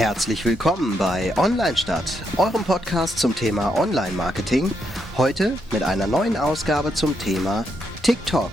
Herzlich willkommen bei Online Stadt, eurem Podcast zum Thema Online-Marketing. Heute mit einer neuen Ausgabe zum Thema TikTok.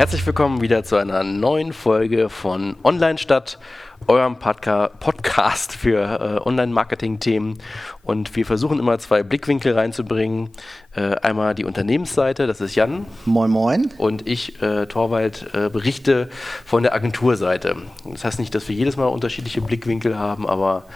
Herzlich willkommen wieder zu einer neuen Folge von Online Stadt, eurem Podca Podcast für äh, Online-Marketing-Themen. Und wir versuchen immer zwei Blickwinkel reinzubringen. Äh, einmal die Unternehmensseite, das ist Jan. Moin, moin. Und ich, äh, Torwald, äh, berichte von der Agenturseite. Das heißt nicht, dass wir jedes Mal unterschiedliche Blickwinkel haben, aber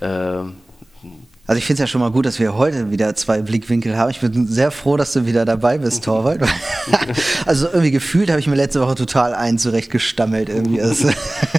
äh, also ich finde es ja schon mal gut, dass wir heute wieder zwei Blickwinkel haben. Ich bin sehr froh, dass du wieder dabei bist, Torwald. also irgendwie gefühlt habe ich mir letzte Woche total ein zurechtgestammelt. Irgendwie. Also,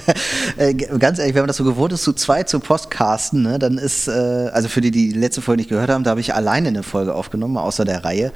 äh, ganz ehrlich, wenn man das so gewohnt ist, zu zweit zu Postcasten, ne, dann ist, äh, also für die, die die letzte Folge nicht gehört haben, da habe ich alleine eine Folge aufgenommen, außer der Reihe.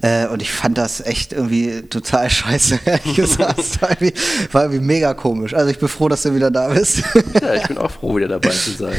Äh, und ich fand das echt irgendwie total scheiße, ehrlich gesagt. War irgendwie, war irgendwie mega komisch. Also ich bin froh, dass du wieder da bist. ja, ich bin auch froh, wieder dabei zu sein.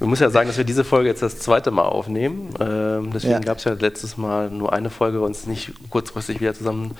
Man muss ja sagen, dass wir diese Folge jetzt das zweite Mal aufnehmen. Ähm, deswegen ja. gab es ja letztes Mal nur eine Folge, uns nicht kurzfristig wieder zusammen,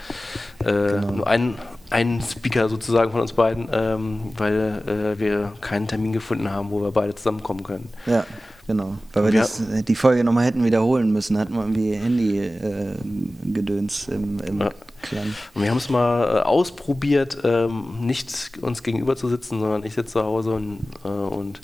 äh, genau. nur einen, einen Speaker sozusagen von uns beiden, ähm, weil äh, wir keinen Termin gefunden haben, wo wir beide zusammenkommen können. Ja, genau. Weil wir ja. das, die Folge nochmal hätten wiederholen müssen, hatten wir irgendwie Handy-Gedöns äh, im, im ja. Klang. Und wir haben es mal äh, ausprobiert, ähm, nicht uns gegenüber zu sitzen, sondern ich sitze zu Hause und, äh, und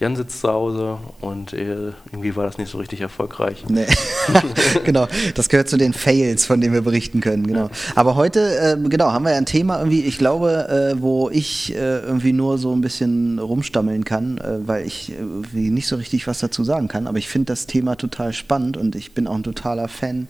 Jan sitzt zu Hause und äh, irgendwie war das nicht so richtig erfolgreich. Nee. genau, das gehört zu den Fails, von denen wir berichten können, genau. Ja. Aber heute, äh, genau, haben wir ja ein Thema irgendwie, ich glaube, äh, wo ich äh, irgendwie nur so ein bisschen rumstammeln kann, weil ich irgendwie nicht so richtig was dazu sagen kann, aber ich finde das Thema total spannend und ich bin auch ein totaler Fan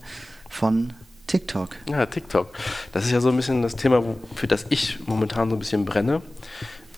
von TikTok. Ja, TikTok. Das ist ja so ein bisschen das Thema, für das ich momentan so ein bisschen brenne.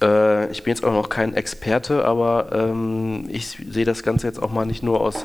Äh, ich bin jetzt auch noch kein Experte, aber ähm, ich sehe das Ganze jetzt auch mal nicht nur aus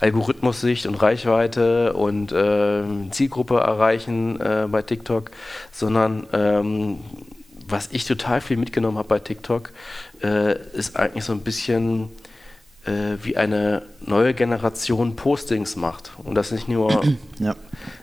Algorithmus-Sicht und Reichweite und äh, Zielgruppe erreichen äh, bei TikTok, sondern ähm, was ich total viel mitgenommen habe bei TikTok, äh, ist eigentlich so ein bisschen wie eine neue Generation Postings macht. Und das nicht nur, ja.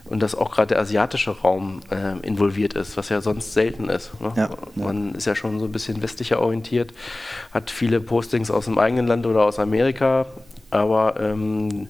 und dass auch gerade der asiatische Raum äh, involviert ist, was ja sonst selten ist. Ne? Ja, Man ja. ist ja schon so ein bisschen westlicher orientiert, hat viele Postings aus dem eigenen Land oder aus Amerika, aber ähm,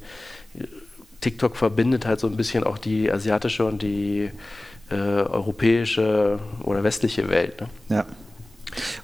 TikTok verbindet halt so ein bisschen auch die asiatische und die äh, europäische oder westliche Welt. Ne? Ja.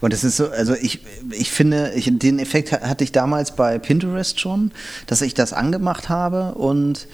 Und es ist so, also ich, ich finde, ich, den Effekt hatte ich damals bei Pinterest schon, dass ich das angemacht habe und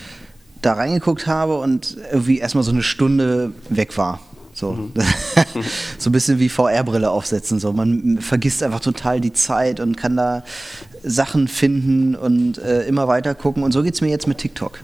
da reingeguckt habe und irgendwie erstmal so eine Stunde weg war. So, mhm. so ein bisschen wie VR-Brille aufsetzen. So. Man vergisst einfach total die Zeit und kann da Sachen finden und äh, immer weiter gucken. Und so geht es mir jetzt mit TikTok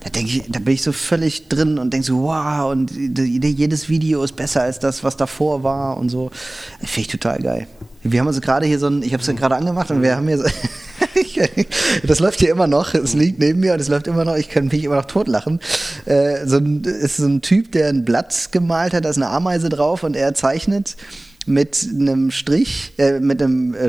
da denke ich, da bin ich so völlig drin und denke so, wow, und jedes Video ist besser als das, was davor war und so. Finde ich total geil. Wir haben also gerade hier so ein, ich habe es gerade angemacht und wir haben hier so, das läuft hier immer noch, es liegt neben mir und es läuft immer noch, ich kann mich immer noch totlachen. Äh, so ein, ist so ein Typ, der ein Blatt gemalt hat, da ist eine Ameise drauf und er zeichnet mit einem Strich, äh, mit einem äh,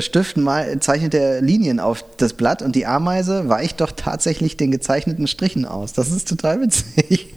Stift mal, zeichnet er Linien auf das Blatt und die Ameise weicht doch tatsächlich den gezeichneten Strichen aus. Das ist total witzig.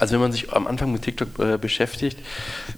Also wenn man sich am Anfang mit TikTok äh, beschäftigt,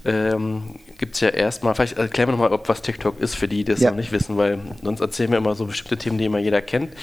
ähm, gibt es ja erstmal, vielleicht erklären wir nochmal, was TikTok ist, für die, die das ja. noch nicht wissen, weil sonst erzählen wir immer so bestimmte Themen, die immer jeder kennt.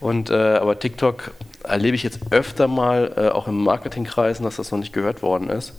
Und, äh, aber TikTok erlebe ich jetzt öfter mal, äh, auch im Marketingkreisen, dass das noch nicht gehört worden ist.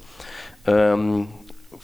Ähm,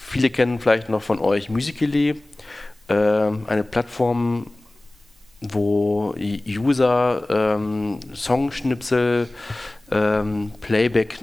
Viele kennen vielleicht noch von euch Musical.ly, äh, eine Plattform, wo User ähm, Songschnipsel, ähm, Playback,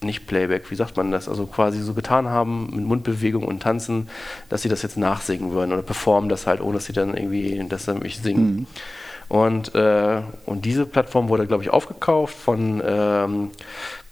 nicht Playback, wie sagt man das, also quasi so getan haben mit Mundbewegung und Tanzen, dass sie das jetzt nachsingen würden oder performen das halt, ohne dass sie dann irgendwie das nämlich singen. Mhm. Und, äh, und diese Plattform wurde, glaube ich, aufgekauft von ähm,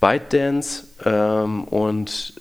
ByteDance ähm, und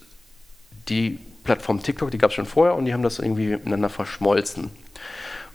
die Plattform TikTok, die gab es schon vorher und die haben das irgendwie miteinander verschmolzen.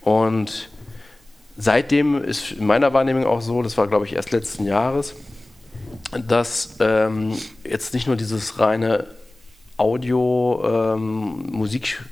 Und seitdem ist in meiner Wahrnehmung auch so, das war glaube ich erst letzten Jahres, dass ähm, jetzt nicht nur dieses reine Audio, ähm, Musik,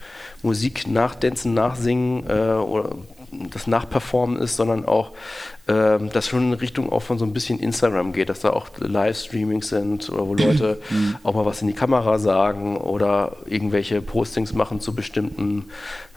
Musik nachdänzen, nachsingen äh, oder das Nachperformen ist, sondern auch, ähm, dass schon in Richtung auch von so ein bisschen Instagram geht, dass da auch Livestreamings sind oder wo Leute mhm. auch mal was in die Kamera sagen oder irgendwelche Postings machen zu bestimmten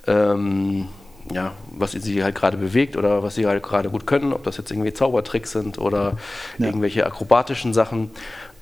ähm, ja, was sie halt gerade bewegt oder was sie halt gerade gut können, ob das jetzt irgendwie Zaubertricks sind oder ja. irgendwelche akrobatischen Sachen.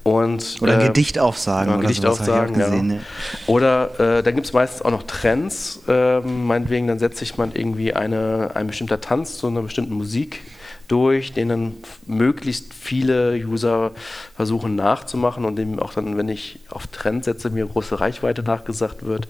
Und, oder äh, Gedicht aufsagen. Oder Gedicht aufsagen, gesehen, ja. ja. Oder äh, dann gibt es meistens auch noch Trends. Äh, meinetwegen, dann setzt sich man irgendwie eine, ein bestimmter Tanz zu einer bestimmten Musik durch, den dann möglichst viele User versuchen nachzumachen und dem auch dann, wenn ich auf Trend setze, mir große Reichweite nachgesagt wird.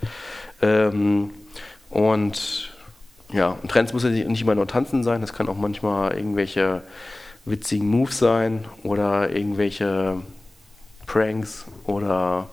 Ähm, und ja, und Trends muss ja nicht immer nur tanzen sein, das kann auch manchmal irgendwelche witzigen Moves sein oder irgendwelche Pranks oder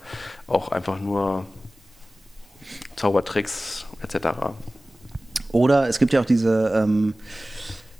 auch einfach nur Zaubertricks etc. Oder es gibt ja auch diese ähm,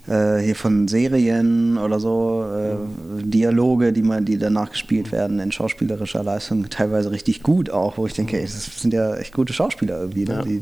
äh, hier von Serien oder so äh, Dialoge, die man, die danach gespielt werden in schauspielerischer Leistung, teilweise richtig gut auch, wo ich denke, ey, das sind ja echt gute Schauspieler irgendwie. Ne? Ja.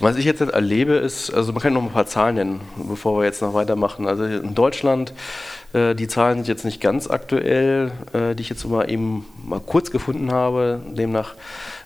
Was ich jetzt erlebe, ist, also man kann noch ein paar Zahlen nennen, bevor wir jetzt noch weitermachen. Also in Deutschland, äh, die Zahlen sind jetzt nicht ganz aktuell, äh, die ich jetzt mal eben mal kurz gefunden habe. Demnach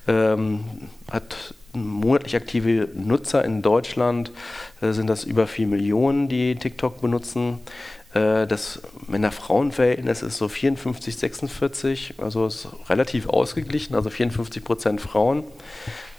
ähm, hat monatlich aktive Nutzer in Deutschland äh, sind das über 4 Millionen, die TikTok benutzen. Äh, das Männer-Frauen-Verhältnis ist so 54, 46, also ist relativ ausgeglichen, also 54 Prozent Frauen.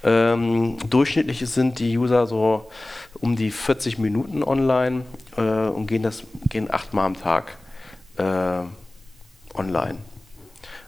Ähm, durchschnittlich sind die User so um die 40 Minuten online äh, und gehen, das, gehen achtmal am Tag äh, online.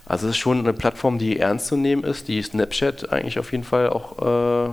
Also es ist schon eine Plattform, die ernst zu nehmen ist, die Snapchat eigentlich auf jeden Fall auch äh,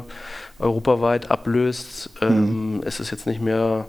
europaweit ablöst. Ähm, mhm. Es ist jetzt nicht mehr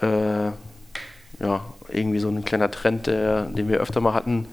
äh, ja, irgendwie so ein kleiner Trend, der, den wir öfter mal hatten,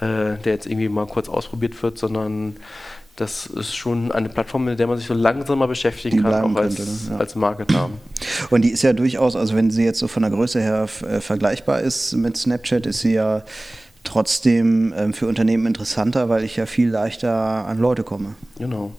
äh, der jetzt irgendwie mal kurz ausprobiert wird, sondern das ist schon eine Plattform, mit der man sich so langsam mal beschäftigen kann, auch als, könnte, ne? ja. als Marketer. Und die ist ja durchaus, also wenn sie jetzt so von der Größe her äh, vergleichbar ist mit Snapchat, ist sie ja trotzdem ähm, für Unternehmen interessanter, weil ich ja viel leichter an Leute komme. Genau.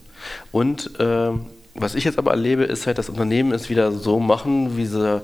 Und ähm, was ich jetzt aber erlebe, ist halt, dass Unternehmen es wieder so machen, wie sie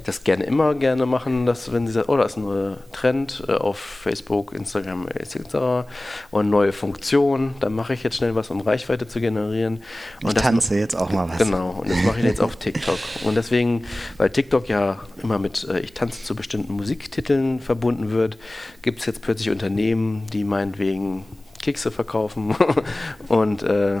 das gerne immer gerne machen, dass wenn sie sagen, oh, da ist ein Trend äh, auf Facebook, Instagram etc. und neue Funktion, dann mache ich jetzt schnell was, um Reichweite zu generieren. Und ich tanze jetzt auch mal was. Genau, und das mache ich jetzt auf TikTok. Und deswegen, weil TikTok ja immer mit äh, ich tanze zu bestimmten Musiktiteln verbunden wird, gibt es jetzt plötzlich Unternehmen, die meinetwegen Kekse verkaufen und äh,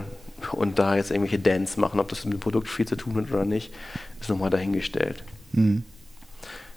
und da jetzt irgendwelche Dance machen, ob das mit dem Produkt viel zu tun hat oder nicht, ist nochmal dahingestellt. Mhm.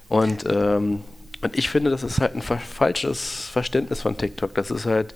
Und, ähm, und ich finde, das ist halt ein falsches Verständnis von TikTok. Das ist halt,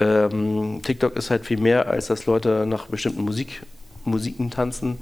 ähm, TikTok ist halt viel mehr, als dass Leute nach bestimmten Musik, Musiken tanzen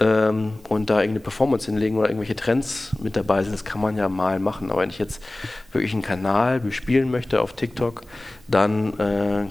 ähm, und da irgendeine Performance hinlegen oder irgendwelche Trends mit dabei sind. Das kann man ja mal machen. Aber wenn ich jetzt wirklich einen Kanal bespielen möchte auf TikTok, dann äh,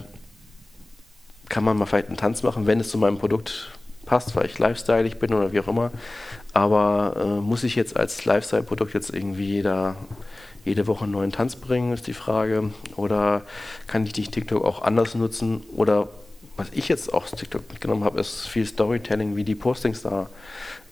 kann man mal vielleicht einen Tanz machen, wenn es zu meinem Produkt passt, weil ich lifestyleig bin oder wie auch immer. Aber äh, muss ich jetzt als Lifestyle-Produkt jetzt irgendwie da jede Woche einen neuen Tanz bringen, ist die Frage. Oder kann ich die TikTok auch anders nutzen? Oder was ich jetzt auch aus TikTok mitgenommen habe, ist viel Storytelling, wie die Postings da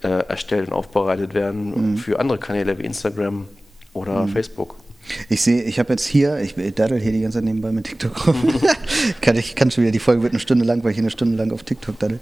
äh, erstellt und aufbereitet werden mhm. für andere Kanäle wie Instagram oder mhm. Facebook. Ich sehe, ich habe jetzt hier, ich daddel hier die ganze Zeit nebenbei mit TikTok rum. kann, ich kann schon wieder, die Folge wird eine Stunde lang, weil ich eine Stunde lang auf TikTok daddel.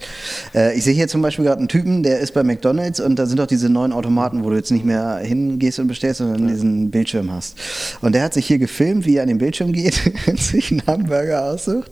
Äh, ich sehe hier zum Beispiel gerade einen Typen, der ist bei McDonalds und da sind auch diese neuen Automaten, wo du jetzt nicht mehr hingehst und bestellst, sondern ja. diesen Bildschirm hast. Und der hat sich hier gefilmt, wie er an den Bildschirm geht, sich einen Hamburger aussucht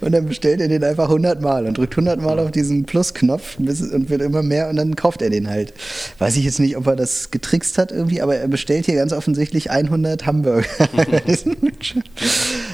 und dann bestellt er den einfach 100 Mal und drückt 100 Mal auf diesen Plus-Knopf und wird immer mehr und dann kauft er den halt. Weiß ich jetzt nicht, ob er das getrickst hat irgendwie, aber er bestellt hier ganz offensichtlich 100 Hamburger.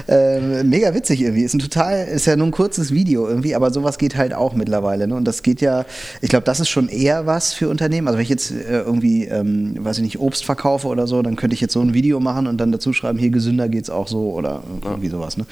ähm, mega witzig irgendwie. Ist ein total, ist ja nur ein kurzes Video irgendwie, aber sowas geht halt auch mittlerweile. Ne? Und das geht ja, ich glaube, das ist schon eher was für Unternehmen. Also wenn ich jetzt äh, irgendwie, ähm, weiß ich nicht, Obst verkaufe oder so, dann könnte ich jetzt so ein Video machen und dann dazu schreiben, hier gesünder geht's auch so oder irgendwie sowas. Ne?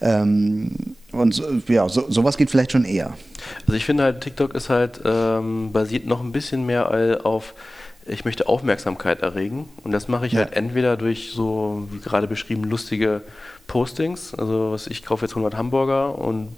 Ähm, und ja, so, sowas geht vielleicht schon eher. Also ich finde halt, TikTok ist halt ähm, basiert noch ein bisschen mehr auf, ich möchte Aufmerksamkeit erregen. Und das mache ich ja. halt entweder durch so, wie gerade beschrieben, lustige Postings. Also was ich kaufe jetzt 100 Hamburger und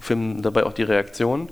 filme dabei auch die Reaktion.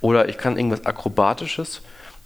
Oder ich kann irgendwas Akrobatisches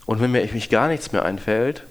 Und wenn mir mich gar nichts mehr einfällt,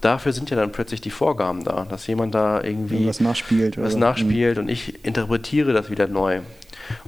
dafür sind ja dann plötzlich die Vorgaben da, dass jemand da irgendwie was nachspielt, was nachspielt mhm. und ich interpretiere das wieder neu.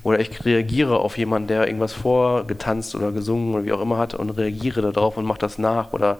Oder ich reagiere auf jemanden, der irgendwas vorgetanzt oder gesungen oder wie auch immer hat und reagiere darauf und mache das nach. Oder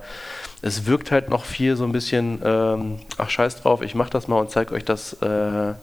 es wirkt halt noch viel so ein bisschen, ähm, ach scheiß drauf, ich mache das mal und zeige euch das, äh, äh,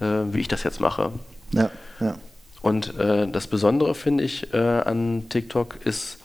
wie ich das jetzt mache. Ja, ja. Und äh, das Besondere finde ich äh, an TikTok ist,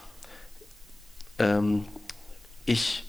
ähm, ich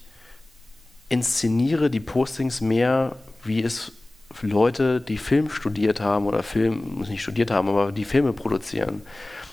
inszeniere die Postings mehr, wie es Leute, die Film studiert haben oder Film, nicht studiert haben, aber die Filme produzieren.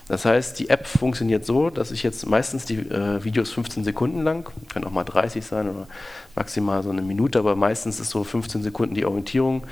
Das heißt, die App funktioniert so, dass ich jetzt meistens die äh, Videos 15 Sekunden lang, können auch mal 30 sein oder maximal so eine Minute, aber meistens ist so 15 Sekunden die Orientierung,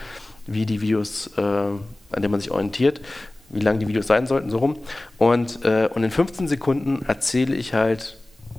wie die Videos, äh, an denen man sich orientiert, wie lang die Videos sein sollten, so rum. Und, äh, und in 15 Sekunden erzähle ich halt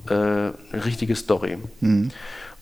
äh, eine richtige Story. Mhm.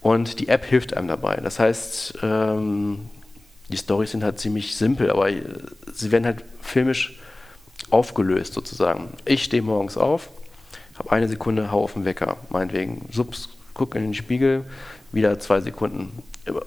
Und die App hilft einem dabei. Das heißt, ähm, die Storys sind halt ziemlich simpel, aber sie werden halt filmisch aufgelöst sozusagen. Ich stehe morgens auf, habe eine Sekunde, hau auf den Wecker, meinetwegen. Subs, guck in den Spiegel, wieder zwei Sekunden.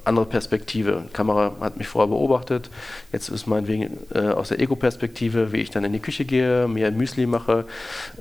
Andere Perspektive. Die Kamera hat mich vorher beobachtet. Jetzt ist meinetwegen äh, aus der Ego-Perspektive, wie ich dann in die Küche gehe, mir Müsli mache.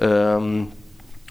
Ähm,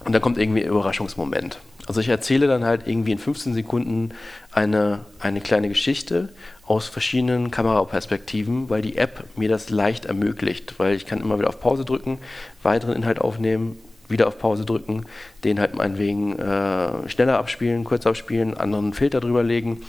und dann kommt irgendwie ein Überraschungsmoment. Also ich erzähle dann halt irgendwie in 15 Sekunden eine, eine kleine Geschichte aus verschiedenen Kameraperspektiven, weil die App mir das leicht ermöglicht, weil ich kann immer wieder auf Pause drücken, weiteren Inhalt aufnehmen, wieder auf Pause drücken, den halt meinetwegen äh, schneller abspielen, kürzer abspielen, anderen Filter drüber legen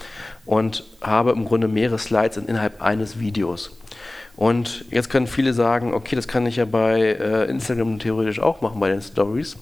und habe im Grunde mehrere Slides innerhalb eines Videos. Und jetzt können viele sagen, okay, das kann ich ja bei äh, Instagram theoretisch auch machen, bei den Stories,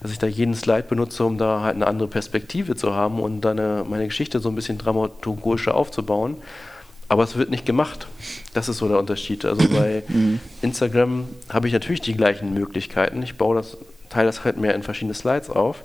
dass ich da jeden Slide benutze, um da halt eine andere Perspektive zu haben und dann eine, meine Geschichte so ein bisschen dramaturgischer aufzubauen. Aber es wird nicht gemacht. Das ist so der Unterschied. Also bei mhm. Instagram habe ich natürlich die gleichen Möglichkeiten. Ich baue das, teile das halt mehr in verschiedene Slides auf.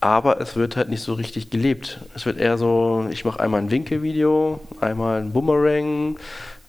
Aber es wird halt nicht so richtig gelebt. Es wird eher so, ich mache einmal ein Winkelvideo, einmal ein Boomerang,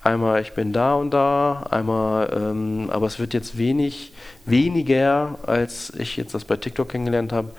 Einmal ich bin da und da, einmal, ähm, aber es wird jetzt wenig, weniger, als ich jetzt das bei TikTok kennengelernt habe,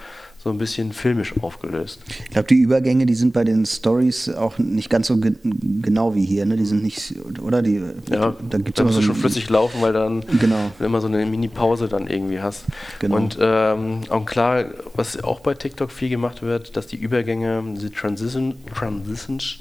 so ein bisschen filmisch aufgelöst. Ich glaube, die Übergänge, die sind bei den Stories auch nicht ganz so ge genau wie hier, ne? Die sind nicht, oder? Die, ja, da gibt es immer so schon flüssig laufen, weil dann genau. immer so eine Mini-Pause dann irgendwie hast. Genau. Und ähm, auch klar, was auch bei TikTok viel gemacht wird, dass die Übergänge, diese Transition, Transitions,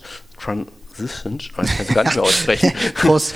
Tran Transitions, ich kann es gar nicht mehr aussprechen. Prost.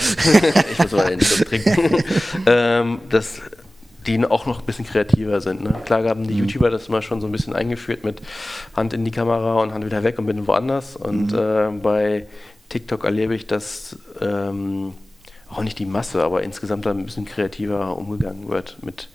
ich muss mal einen Schluck trinken. ähm, dass die auch noch ein bisschen kreativer sind. Ne? Klar haben die mhm. YouTuber das mal schon so ein bisschen eingeführt mit Hand in die Kamera und Hand wieder weg und bin woanders. Und mhm. äh, bei TikTok erlebe ich, dass ähm, auch nicht die Masse, aber insgesamt ein bisschen kreativer umgegangen wird mit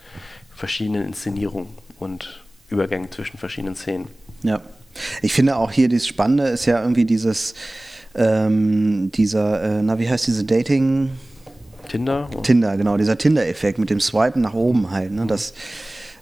verschiedenen Inszenierungen und Übergängen zwischen verschiedenen Szenen. Ja. Ich finde auch hier das Spannende ist ja irgendwie dieses, ähm, dieser, äh, na, wie heißt diese Dating? Tinder? Tinder, genau, dieser Tinder-Effekt mit dem Swipen nach oben halt. Ne? Das,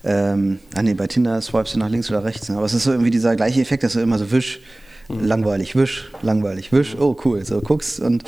ähm, ah nee, bei Tinder swipest du nach links oder rechts. Ne? Aber es ist so irgendwie dieser gleiche Effekt, dass du immer so wisch, mhm. langweilig, wisch, langweilig, wisch, oh cool, so guckst und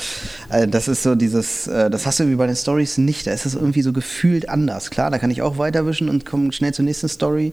äh, das ist so dieses, äh, das hast du irgendwie bei den Stories nicht, da ist es irgendwie so gefühlt anders. Klar, da kann ich auch weiterwischen und komme schnell zur nächsten Story,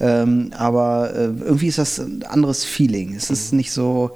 ähm, aber äh, irgendwie ist das ein anderes Feeling. Es ist mhm. nicht so,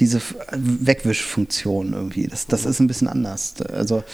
diese Wegwischfunktion irgendwie. Das, das ist ein bisschen anders. Also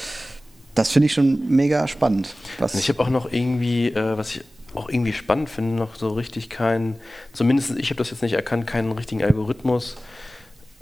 das finde ich schon mega spannend. Ich habe auch noch irgendwie, äh, was ich auch irgendwie spannend finde, noch so richtig keinen, zumindest ich habe das jetzt nicht erkannt, keinen richtigen Algorithmus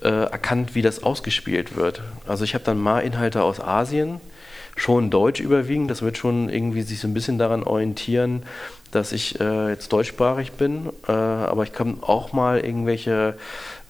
äh, erkannt, wie das ausgespielt wird. Also ich habe dann mal Inhalte aus Asien, schon Deutsch überwiegend, das wird schon irgendwie sich so ein bisschen daran orientieren, dass ich äh, jetzt deutschsprachig bin, äh, aber ich kann auch mal irgendwelche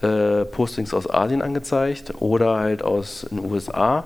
äh, Postings aus Asien angezeigt oder halt aus den USA.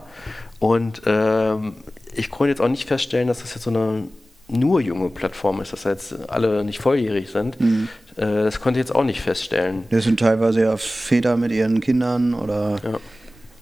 Und ähm, ich konnte jetzt auch nicht feststellen, dass das jetzt so eine nur junge Plattform ist, dass jetzt alle nicht volljährig sind. Mhm. Äh, das konnte ich jetzt auch nicht feststellen. Das sind teilweise ja Väter mit ihren Kindern oder ja.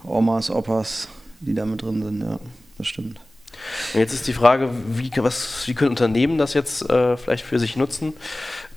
Omas, Opas, die da mit drin sind, ja, das stimmt. Und jetzt ist die Frage, wie, was, wie können Unternehmen das jetzt äh, vielleicht für sich nutzen?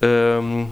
Ähm,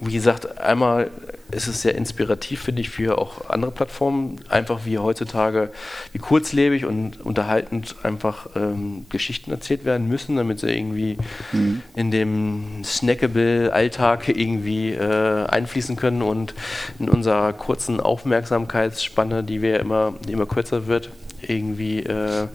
wie gesagt, einmal ist es sehr inspirativ, finde ich, für auch andere Plattformen, einfach wie heutzutage, wie kurzlebig und unterhaltend einfach ähm, Geschichten erzählt werden müssen, damit sie irgendwie mhm. in dem Snackable-Alltag irgendwie äh, einfließen können und in unserer kurzen Aufmerksamkeitsspanne, die wir immer, die immer kürzer wird, irgendwie äh,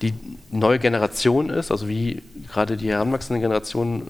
die neue Generation ist, also wie gerade die heranwachsende Generation äh,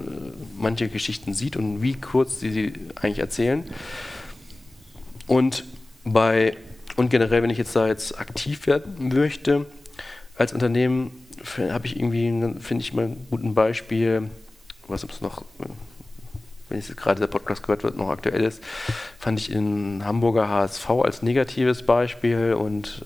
manche Geschichten sieht und wie kurz sie sie eigentlich erzählen. Und bei und generell, wenn ich jetzt da jetzt aktiv werden möchte als Unternehmen, habe ich irgendwie, finde ich mal ein gutes Beispiel, was es noch, wenn jetzt gerade der Podcast gehört wird, noch aktuell ist, fand ich in Hamburger HSV als negatives Beispiel und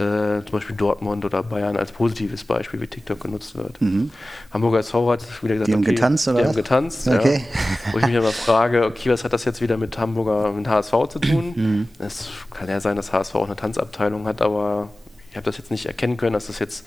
äh, zum Beispiel Dortmund oder Bayern als positives Beispiel, wie TikTok genutzt wird. Mhm. Hamburger SV hat wieder gesagt, die haben okay, getanzt, oder? Die haben getanzt, okay. ja. Wo ich mich aber frage, okay, was hat das jetzt wieder mit Hamburger, mit HSV zu tun? Mhm. Es kann ja sein, dass HSV auch eine Tanzabteilung hat, aber ich habe das jetzt nicht erkennen können, dass das jetzt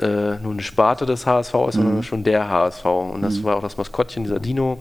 äh, nur eine Sparte des HSV ist, mhm. sondern schon der HSV. Und das mhm. war auch das Maskottchen, dieser Dino,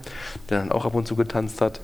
der dann auch ab und zu getanzt hat.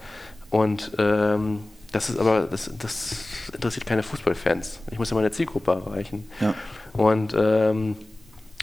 Und ähm, das ist aber, das, das interessiert keine Fußballfans. Ich muss ja meine Zielgruppe erreichen. Ja. Und ähm,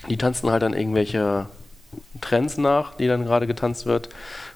die tanzen halt dann irgendwelche Trends nach, die dann gerade getanzt wird.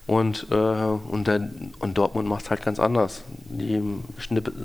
Und, äh, und, der, und Dortmund macht es halt ganz anders. Die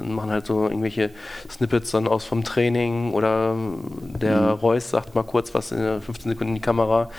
machen halt so irgendwelche Snippets dann aus vom Training oder der mhm. Reus sagt mal kurz was in 15 Sekunden in die Kamera.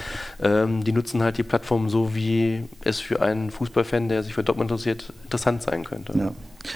Ähm, die nutzen halt die Plattform so, wie es für einen Fußballfan, der sich für Dortmund interessiert, interessant sein könnte. Ja.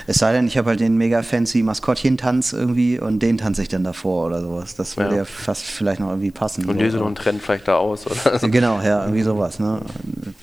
Es sei denn, ich habe halt den mega fancy Maskottchen-Tanz irgendwie und den tanze ich dann davor oder sowas. Das würde ja. ja. fast vielleicht noch irgendwie passen. Und löse noch einen Trend vielleicht da aus, oder? Genau, ja, irgendwie sowas. Ne?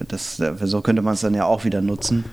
Das, so könnte man es dann ja auch wieder nutzen.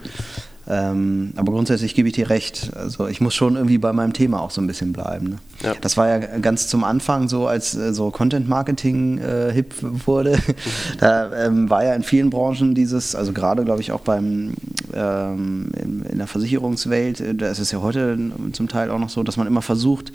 Ähm, aber grundsätzlich gebe ich dir recht. Also ich muss schon irgendwie bei meinem Thema auch so ein bisschen bleiben. Ne? Ja. Das war ja ganz zum Anfang so, als äh, so Content Marketing äh, hip wurde. da ähm, war ja in vielen Branchen dieses, also gerade glaube ich auch beim ähm, in, in, der Versicherungswelt, äh, da ist es ja heute zum Teil auch noch so, dass man immer versucht,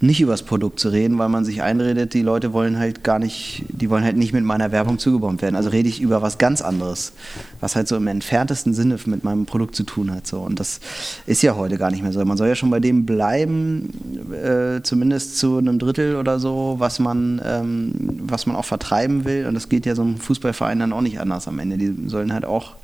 nicht über das Produkt zu reden, weil man sich einredet, die Leute wollen halt gar nicht, die wollen halt nicht mit meiner Werbung zugebombt werden. Also rede ich über was ganz anderes, was halt so im entferntesten Sinne mit meinem Produkt zu tun hat. So. Und das ist ja heute gar nicht mehr so. Man soll ja schon bei dem bleiben, äh, zumindest zu einem Drittel oder so, was man, ähm, was man auch vertreiben will. Und das geht ja so einem Fußballverein dann auch nicht anders am Ende. Die sollen halt auch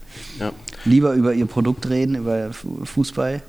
ja. lieber über ihr Produkt reden, über Fußball.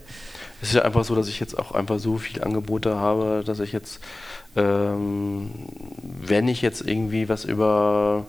Es ist ja einfach so, dass ich jetzt auch einfach so viele Angebote habe, dass ich jetzt, ähm, wenn ich jetzt irgendwie was über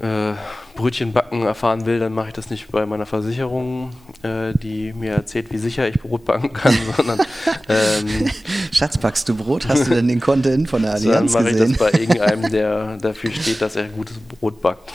äh, Brötchen backen erfahren will, dann mache ich das nicht bei meiner Versicherung, äh, die mir erzählt, wie sicher ich Brot backen kann, sondern ähm, Schatz, backst du Brot? Hast du denn den Content von der Allianz Dann mache ich das bei irgendeinem, der dafür steht, dass er gutes Brot backt.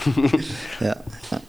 ja, ja.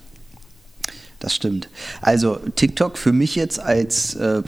Das stimmt. Also TikTok für mich jetzt als äh,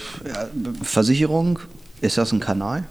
Versicherung, ist das ein Kanal?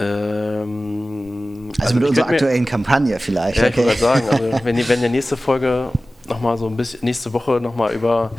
Ähm, also, also, mit unserer aktuellen mir, Kampagne vielleicht. Ja, okay. ich würde sagen, also wenn, wenn die nächste Folge nochmal so ein bisschen, nächste Woche nochmal über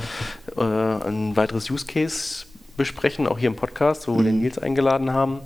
äh, ein weiteres Use Case besprechen, auch hier im Podcast, wo mhm. wir den mhm. Nils eingeladen haben.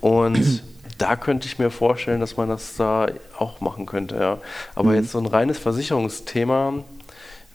Und da könnte ich mir vorstellen, dass man das da auch machen könnte. Ja. Aber mhm. jetzt so ein reines Versicherungsthema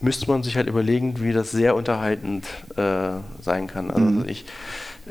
müsste man sich halt überlegen, wie das sehr unterhaltend äh, sein kann. Also mhm. ich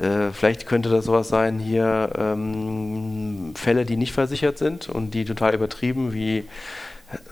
äh, vielleicht könnte das sowas sein, hier ähm, Fälle, die nicht versichert sind und die total übertrieben, wie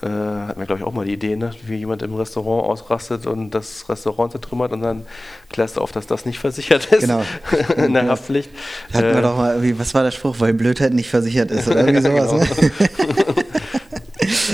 äh, hatten wir glaube ich auch mal die Idee, ne? wie jemand im Restaurant ausrastet und das Restaurant zertrümmert und dann klärst du auf, dass das nicht versichert ist genau. in der Haftpflicht. Hatten wir äh, doch mal irgendwie, was war der Spruch, weil Blödheit nicht versichert ist oder irgendwie sowas. genau. ne?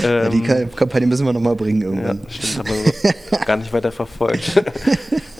ja, die ähm, Kampagne müssen wir nochmal bringen irgendwann. Ja, stimmt, aber gar nicht weiter verfolgt.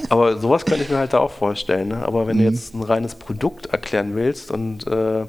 Aber sowas könnte ich mir halt da auch vorstellen. Ne? Aber wenn mhm. du jetzt ein reines Produkt erklären willst und äh,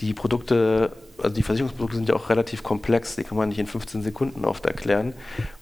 die Produkte, also die Versicherungsprodukte sind ja auch relativ komplex, die kann man nicht in 15 Sekunden oft erklären.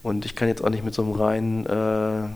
Und ich kann jetzt auch nicht mit so einem reinen, äh,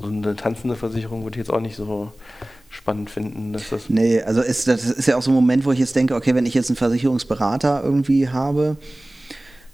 so eine tanzende Versicherung würde ich jetzt auch nicht so spannend finden. Dass das nee, also ist, das ist ja auch so ein Moment, wo ich jetzt denke, okay, wenn ich jetzt einen Versicherungsberater irgendwie habe,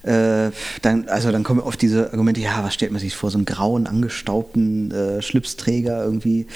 äh, dann, also dann kommen oft diese Argumente, ja, was stellt man sich vor, so einen grauen, angestaubten äh, Schlipsträger irgendwie. Mhm.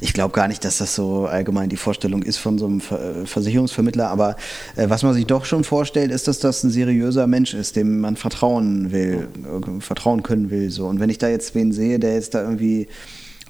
Ich glaube gar nicht, dass das so allgemein die Vorstellung ist von so einem Ver äh, Versicherungsvermittler, aber äh, was man sich doch schon vorstellt, ist, dass das ein seriöser Mensch ist, dem man vertrauen will, mhm. vertrauen können will. So. Und wenn ich da jetzt wen sehe, der jetzt da irgendwie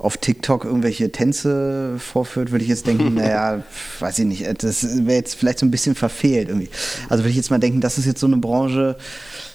auf TikTok irgendwelche Tänze vorführt, würde ich jetzt denken, naja, weiß ich nicht, das wäre jetzt vielleicht so ein bisschen verfehlt irgendwie. Also würde ich jetzt mal denken, das ist jetzt so eine Branche,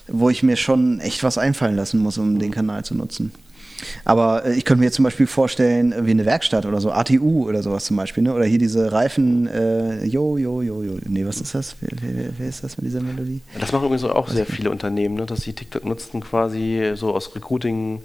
wo ich mir schon echt was einfallen lassen muss, um den Kanal zu nutzen. Aber äh, ich könnte mir jetzt zum Beispiel vorstellen, wie eine Werkstatt oder so, ATU oder sowas zum Beispiel, ne? oder hier diese Reifen, äh, jo, jo, jo, jo. Nee, was ist das? Wer, wer, wer ist das mit dieser Melodie? Das machen übrigens auch sehr viele Unternehmen, ne? dass sie TikTok nutzen, quasi so aus Recruiting.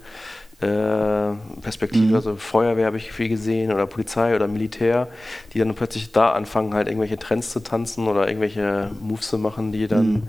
Äh, Perspektive, mhm. also Feuerwehr habe ich viel gesehen oder Polizei oder Militär, die dann plötzlich da anfangen, halt irgendwelche Trends zu tanzen oder irgendwelche Moves zu machen, die dann mhm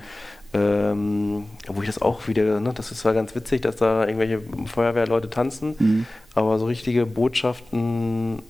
ähm, wo ich das auch wieder, ne, das ist zwar ganz witzig, dass da irgendwelche Feuerwehrleute tanzen, mhm. aber so richtige Botschaften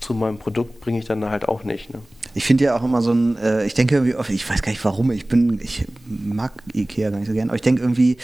zu meinem Produkt bringe ich dann halt auch nicht. Ne? Ich finde ja auch immer so ein, äh, ich denke irgendwie oft, ich weiß gar nicht warum, ich bin, ich mag Ikea gar nicht so gerne, aber ich denke irgendwie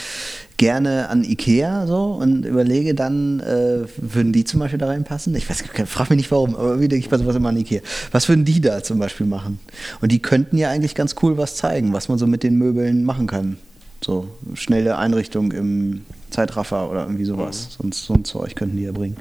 gerne an Ikea so und überlege dann, äh, würden die zum Beispiel da reinpassen? Ich weiß, frag mich nicht warum, aber irgendwie denke ich bei sowas immer an Ikea. Was würden die da zum Beispiel machen? Und die könnten ja eigentlich ganz cool was zeigen, was man so mit den Möbeln machen kann. So schnelle Einrichtung im Zeitraffer oder irgendwie sowas. Mhm. Sonst so ein Zeug könnten die ja bringen.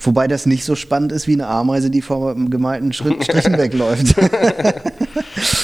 Wobei das nicht so spannend ist wie eine Ameise, die vor gemalten Strichen wegläuft.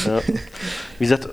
ja. Wie gesagt,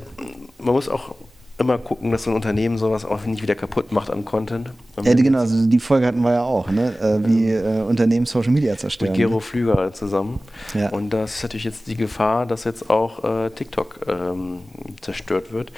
man muss auch immer gucken, dass so ein Unternehmen sowas auch nicht wieder kaputt macht an Content. Ja, genau, also die Folge hatten wir ja auch, ne? Äh, wie äh, Unternehmen Social Media zerstören. Mit Gero? Flüger zusammen. Ja. Und das ist natürlich jetzt die Gefahr, dass jetzt auch äh, TikTok ähm, zerstört wird.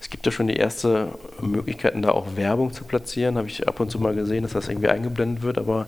Es gibt ja schon die ersten Möglichkeiten, da auch Werbung zu platzieren. Habe ich ab und zu mal gesehen, dass das irgendwie eingeblendet wird, aber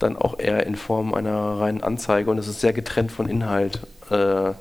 dann auch eher in Form einer reinen Anzeige und es ist sehr getrennt von Inhalt. Äh,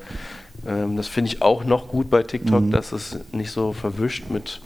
ähm, das finde ich auch noch gut bei TikTok, mhm. dass es nicht so verwischt mit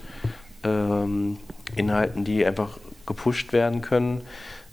ähm, Inhalten, die einfach gepusht werden können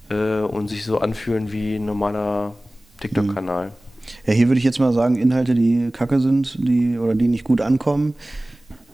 äh, und sich so anfühlen wie ein normaler TikTok-Kanal. Mhm. Ja, hier würde ich jetzt mal sagen, Inhalte, die kacke sind, die oder die nicht gut ankommen,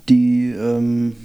die ähm,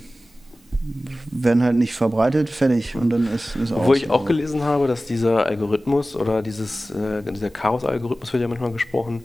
werden halt nicht verbreitet, fertig und dann ist es auch. Wo ich auch gelesen habe, dass dieser Algorithmus oder dieses, äh, dieser Chaos-Algorithmus wird ja manchmal gesprochen,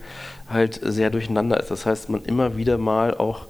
halt sehr durcheinander ist. Das heißt, man immer wieder mal auch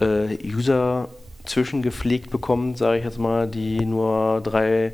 äh, User zwischengepflegt bekommt, sage ich jetzt mal, die nur drei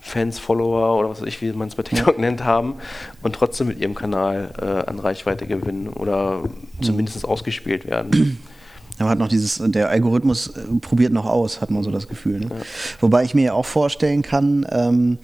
Fans, Follower oder was weiß ich, wie man es bei TikTok nennt, haben und trotzdem mit ihrem Kanal äh, an Reichweite gewinnen oder zumindest ausgespielt werden. Man hat noch dieses, der Algorithmus äh, probiert noch aus, hat man so das Gefühl. Ne? Ja. Wobei ich mir ja auch vorstellen kann, ähm,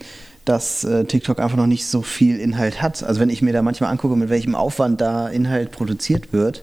dass äh, TikTok einfach noch nicht so viel Inhalt hat. Also wenn ich mir da manchmal angucke, mit welchem Aufwand da Inhalt produziert wird,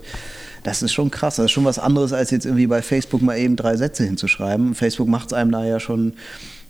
das ist schon krass. Das ist schon was anderes, als jetzt irgendwie bei Facebook mal eben drei Sätze hinzuschreiben. Facebook macht es einem da ja schon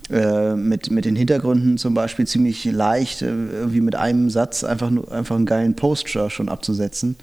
äh, mit, mit den Hintergründen zum Beispiel ziemlich leicht, äh, irgendwie mit einem Satz einfach, nur, einfach einen geilen Post schon abzusetzen.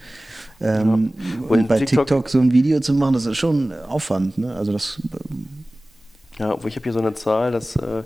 Ähm, ja. Und bei TikTok, TikTok, so ein Video zu machen, das ist schon Aufwand. Ne? Also das. Ja, wo ich habe hier so eine Zahl, dass äh,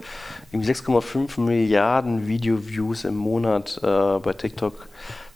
6,5 Milliarden Video-Views im Monat äh, bei TikTok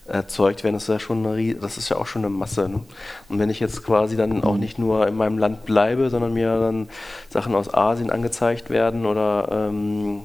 erzeugt werden. Das ist ja schon eine, das ist ja auch schon eine Masse. Ne? Und wenn ich jetzt quasi dann auch nicht nur in meinem Land bleibe, sondern mir dann Sachen aus Asien angezeigt werden oder ähm,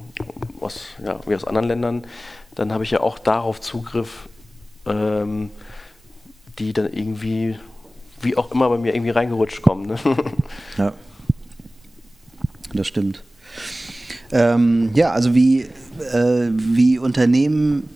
aus, ja, wie aus anderen Ländern, dann habe ich ja auch darauf Zugriff. Ähm, die dann irgendwie, wie auch immer, bei mir irgendwie reingerutscht kommen. Ne? Ja, das stimmt. Ähm, ja, also wie, äh, wie Unternehmen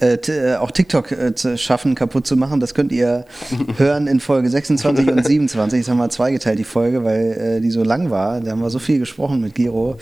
äh, äh auch TikTok äh, zu schaffen, kaputt zu machen, das könnt ihr hören in Folge 26 und 27. Das haben wir zweigeteilt, die Folge, weil äh, die so lang war. Da haben wir so viel gesprochen mit Giro.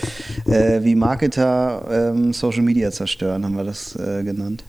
Äh, wie Marketer ähm, Social Media zerstören, haben wir das genannt.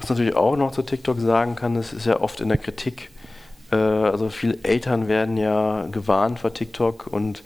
Was natürlich auch noch zu TikTok sagen kann, das ist ja oft in der Kritik. Äh, also viele Eltern werden ja gewarnt vor TikTok und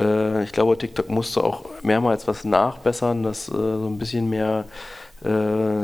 äh, ich glaube, TikTok musste auch mehrmals was nachbessern, dass äh, so ein bisschen mehr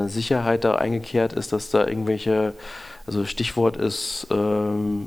Sicherheit da eingekehrt ist, dass da irgendwelche also Stichwort ist, ähm,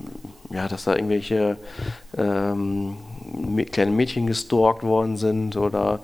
ja, dass da irgendwelche ähm, kleine Mädchen gestalkt worden sind oder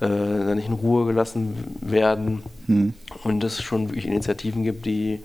äh, nicht in Ruhe gelassen werden. Hm. Und es schon wirklich Initiativen gibt, die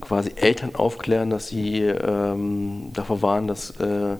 quasi Eltern aufklären, dass sie ähm, davor warnen, dass äh,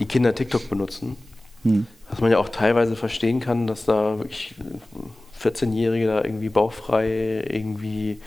die Kinder TikTok benutzen. Hm. Was man ja auch teilweise verstehen kann, dass da wirklich 14-Jährige da irgendwie bauchfrei irgendwie,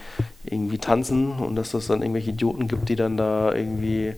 irgendwie tanzen und dass das dann irgendwelche Idioten gibt, die dann da irgendwie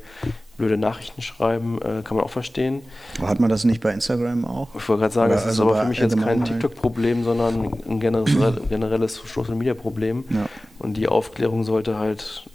blöde Nachrichten schreiben, äh, kann man auch verstehen. Hat man das nicht bei Instagram auch? Ich wollte gerade sagen, Oder das also ist aber für mich jetzt kein TikTok-Problem, sondern ein generelles Social-Media-Problem. Ja. Und die Aufklärung sollte halt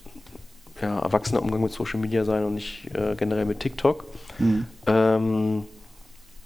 ja, erwachsener Umgang mit Social Media sein und nicht äh, generell mit TikTok. Mhm. Ähm,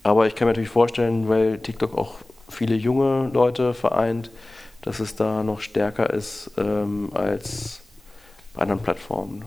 aber ich kann mir natürlich vorstellen, weil TikTok auch viele junge Leute vereint, dass es da noch stärker ist ähm, als bei anderen Plattformen.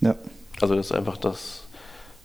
Ja. Also dass einfach das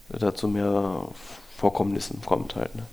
dazu mehr Vorkommnissen kommt halt. Ne?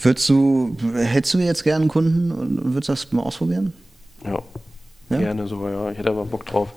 Würdest du, hättest du jetzt gerne einen Kunden und würdest das mal ausprobieren? Ja, ja? gerne sogar, ja. Ich hätte aber Bock drauf.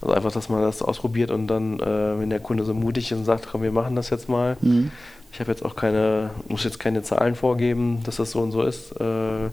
Also einfach, dass man das ausprobiert und dann, äh, wenn der Kunde so mutig ist und sagt, komm, wir machen das jetzt mal. Mhm. Ich habe jetzt auch keine, muss jetzt keine Zahlen vorgeben, dass das so und so ist. Äh,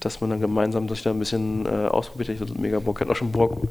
dass man dann gemeinsam sich da ein bisschen äh, ausprobiert. Ich hatte mega Bock. Ich hatte auch schon Bock,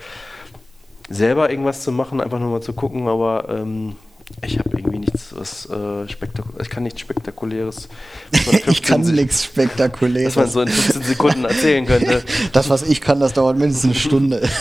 selber irgendwas zu machen, einfach nur mal zu gucken, aber ähm, ich habe irgendwie nichts, was äh, spektakuläres. Ich kann nichts Spektakuläres. ich kann nichts Spektakuläres. Was man so in 15 Sekunden erzählen könnte. Das, was ich kann, das dauert mindestens eine Stunde.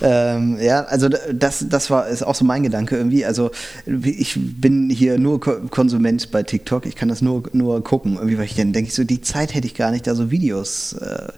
Ähm, ja, also das, das war ist auch so mein Gedanke irgendwie. Also ich bin hier nur Konsument bei TikTok. Ich kann das nur, nur gucken, irgendwie, weil ich dann denke, so die Zeit hätte ich gar nicht, da so Videos äh,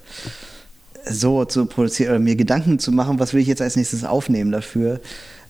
so zu produzieren oder mir Gedanken zu machen, was will ich jetzt als nächstes aufnehmen dafür,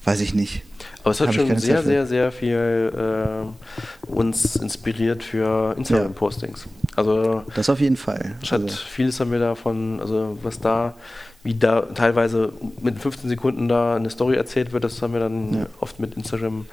weiß ich nicht. Aber es hat schon sehr, sehr, sehr viel äh, uns inspiriert für Instagram-Postings. Also das auf jeden Fall. Also. vieles haben wir davon, also was da wie da teilweise mit 15 Sekunden da eine Story erzählt wird, das haben wir dann ja. oft mit Instagram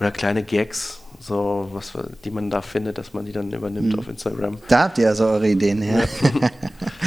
oder kleine Gags, so was, die man da findet, dass man die dann übernimmt mhm. auf Instagram. Da habt ihr also eure Ideen her. Ja.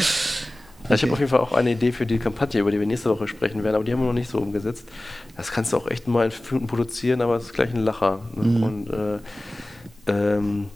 Okay. Ich habe auf jeden Fall auch eine Idee für die Kampagne, über die wir nächste Woche sprechen werden, aber die haben wir noch nicht so umgesetzt. Das kannst du auch echt mal in fünf Minuten produzieren, aber es ist gleich ein Lacher. Ne? Mhm. Und, äh, ähm,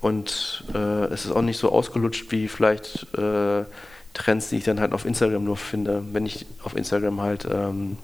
und äh, es ist auch nicht so ausgelutscht wie vielleicht äh, Trends, die ich dann halt auf Instagram nur finde, wenn ich auf Instagram halt, ähm,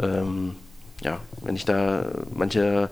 ähm, ja, wenn ich da manche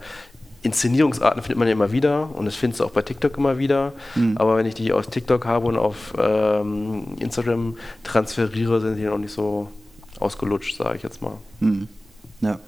Inszenierungsarten findet man ja immer wieder und das findest du auch bei TikTok immer wieder. Mhm. Aber wenn ich die aus TikTok habe und auf ähm, Instagram transferiere, sind die auch nicht so ausgelutscht, sage ich jetzt mal. Mhm. Ja.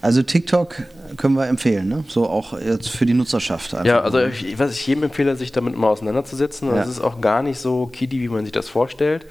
Also TikTok können wir empfehlen, ne? so auch jetzt für die Nutzerschaft. Ja, also ich, was ich jedem empfehle, sich damit mal auseinanderzusetzen. Und ja. das ist auch gar nicht so kiddie, wie man sich das vorstellt.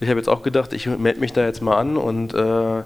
Ich habe jetzt auch gedacht, ich melde mich da jetzt mal an und äh,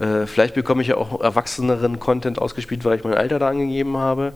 äh, vielleicht bekomme ich ja auch erwachseneren Content ausgespielt, weil ich mein Alter da angegeben habe.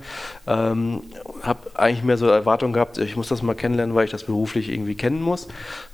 Ähm, habe eigentlich mehr so Erwartungen gehabt, ich muss das mal kennenlernen, weil ich das beruflich irgendwie kennen muss.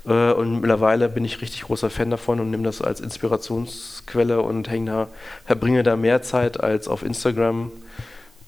Äh, und mittlerweile bin ich richtig großer Fan davon und nehme das als Inspirationsquelle und häng da, verbringe da mehr Zeit als auf Instagram.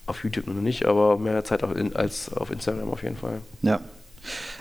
Auf YouTube noch nicht, aber mehr Zeit als auf Instagram auf jeden Fall. Ja.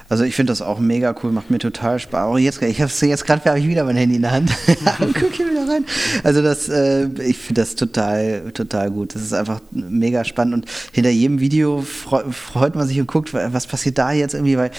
Also ich finde das auch mega cool, macht mir total Spaß. Auch jetzt, ich habe jetzt gerade habe ich wieder mein Handy in der Hand. Guck hier wieder rein. Also das, äh, ich finde das total, total gut. Das ist einfach mega spannend und hinter jedem Video freut man sich und guckt, was passiert da jetzt irgendwie, weil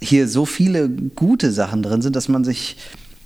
hier so viele gute Sachen drin sind, dass man sich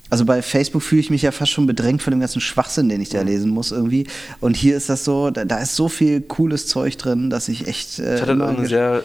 also bei Facebook fühle ich mich ja fast schon bedrängt von dem ganzen Schwachsinn, den ich da lesen muss irgendwie. Und hier ist das so, da, da ist so viel cooles Zeug drin, dass ich echt. Äh, ich hatte eine sehr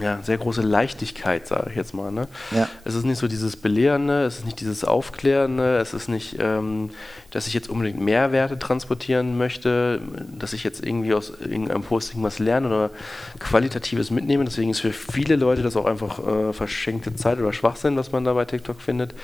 ja, sehr große Leichtigkeit, sage ich jetzt mal. Ne? Ja. Es ist nicht so dieses Belehrende, es ist nicht dieses Aufklärende, es ist nicht, ähm, dass ich jetzt unbedingt Mehrwerte transportieren möchte, dass ich jetzt irgendwie aus irgendeinem Posting was lerne oder Qualitatives mitnehme. Deswegen ist für viele Leute das auch einfach äh, verschenkte Zeit oder Schwachsinn, was man da bei TikTok findet.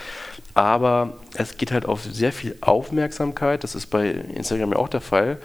Aber es geht halt auf sehr viel Aufmerksamkeit, das ist bei Instagram ja auch der Fall.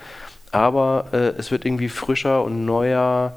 Aber äh, es wird irgendwie frischer und neuer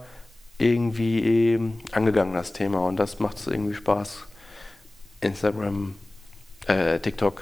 irgendwie eben angegangen, das Thema. Und das macht es irgendwie Spaß, Instagram, äh, TikTok,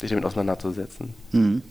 sich damit auseinanderzusetzen. Mhm.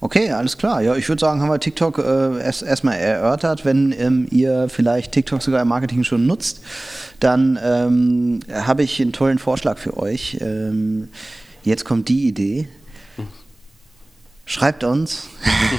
Okay, alles klar. Ja, ich würde sagen, haben wir TikTok äh, erst erstmal erörtert. Wenn ähm, ihr vielleicht TikTok sogar im Marketing schon nutzt, dann ähm, habe ich einen tollen Vorschlag für euch. Ähm, jetzt kommt die Idee. Schreibt uns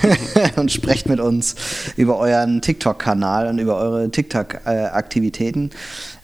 und sprecht mit uns über euren TikTok-Kanal und über eure TikTok-Aktivitäten.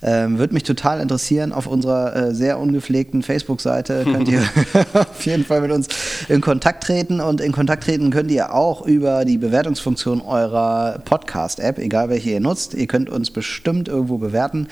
Ähm, Würde mich total interessieren. Auf unserer äh, sehr ungepflegten Facebook-Seite könnt ihr auf jeden Fall mit uns in Kontakt treten. Und in Kontakt treten könnt ihr auch über die Bewertungsfunktion eurer Podcast-App, egal welche ihr nutzt. Ihr könnt uns bestimmt irgendwo bewerten.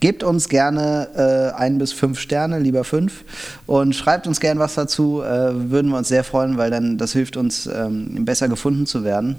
Gebt uns gerne äh, ein bis fünf Sterne, lieber fünf, und schreibt uns gerne was dazu. Äh, würden wir uns sehr freuen, weil dann das hilft uns, ähm, besser gefunden zu werden.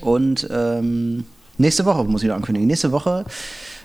Und ähm, nächste Woche muss ich noch ankündigen. Nächste Woche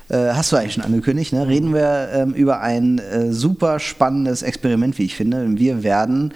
äh, hast du eigentlich schon angekündigt, ne? reden wir ähm, über ein äh, super spannendes Experiment, wie ich finde. Wir werden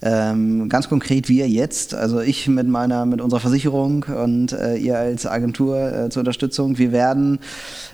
ähm, ganz konkret wir jetzt, also ich mit meiner, mit unserer Versicherung und äh, ihr als Agentur äh, zur Unterstützung, wir werden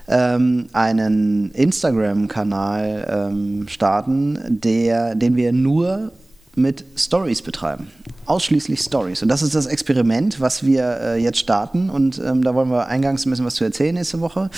ähm, einen Instagram-Kanal ähm, starten, der, den wir nur mit Stories betreiben ausschließlich Stories. Und das ist das Experiment, was wir äh, jetzt starten. Und ähm, da wollen wir eingangs ein bisschen was zu erzählen nächste Woche.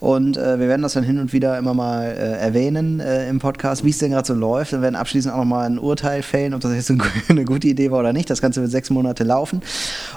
Und äh, wir werden das dann hin und wieder immer mal äh, erwähnen äh, im Podcast, wie es denn gerade so läuft. Wir werden abschließend auch nochmal ein Urteil fällen, ob das jetzt eine gute Idee war oder nicht. Das Ganze wird sechs Monate laufen.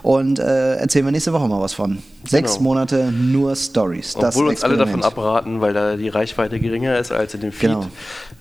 Und äh, erzählen wir nächste Woche mal was von. Sechs genau. Monate nur Stories. Obwohl uns alle davon abraten, weil da die Reichweite geringer ist als in dem Feed, genau.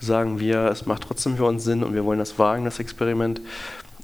sagen wir, es macht trotzdem für uns Sinn und wir wollen das wagen, das Experiment.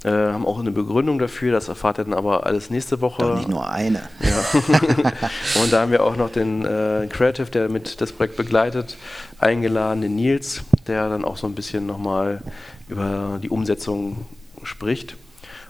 Äh, haben auch eine Begründung dafür, das erfahrt ihr dann aber alles nächste Woche. Doch nicht nur eine. Ja. und da haben wir auch noch den äh, Creative, der mit das Projekt begleitet, eingeladen, den Nils, der dann auch so ein bisschen nochmal über die Umsetzung spricht.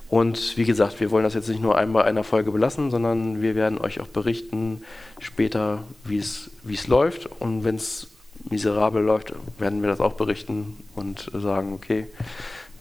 Und wie gesagt, wir wollen das jetzt nicht nur einmal einer Folge belassen, sondern wir werden euch auch berichten später, wie es läuft. Und wenn es miserabel läuft, werden wir das auch berichten und sagen, okay,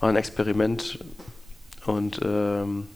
war ein Experiment, und ähm,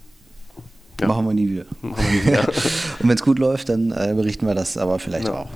ja. Machen wir nie wieder. Wir nie wieder. und wenn es gut läuft, dann äh, berichten wir das aber vielleicht ja. auch.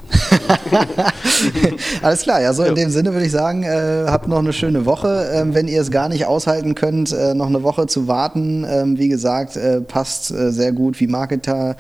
Alles klar, ja, so in dem Sinne würde ich sagen, äh, habt noch eine schöne Woche. Ähm, wenn ihr es gar nicht aushalten könnt, äh, noch eine Woche zu warten, ähm, wie gesagt, äh, passt äh, sehr gut wie Marketer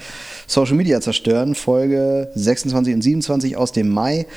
Social Media zerstören. Folge 26 und 27 aus dem Mai.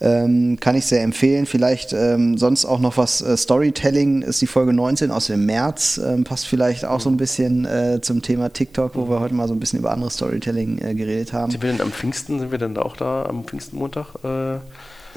Ähm, kann ich sehr empfehlen. Vielleicht ähm, sonst auch noch was äh, Storytelling ist die Folge 19 aus dem März. Ähm, passt vielleicht auch so ein bisschen äh, zum Thema TikTok, wo wir heute mal so ein bisschen über andere Storytelling geredet haben. Sind wir denn am Pfingsten, sind wir denn auch da am Pfingstenmontag? Äh?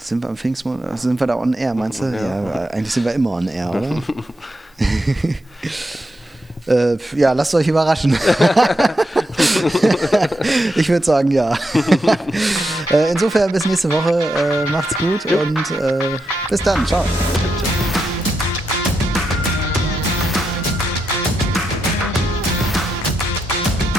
Sind wir am Pfingstmontag, sind wir da on air, meinst du? Ja, ja eigentlich sind wir immer on air, oder? äh, ja, lasst euch überraschen. ich würde sagen, ja. äh, insofern bis nächste Woche. Äh, macht's gut jo. und äh, bis dann. Ciao.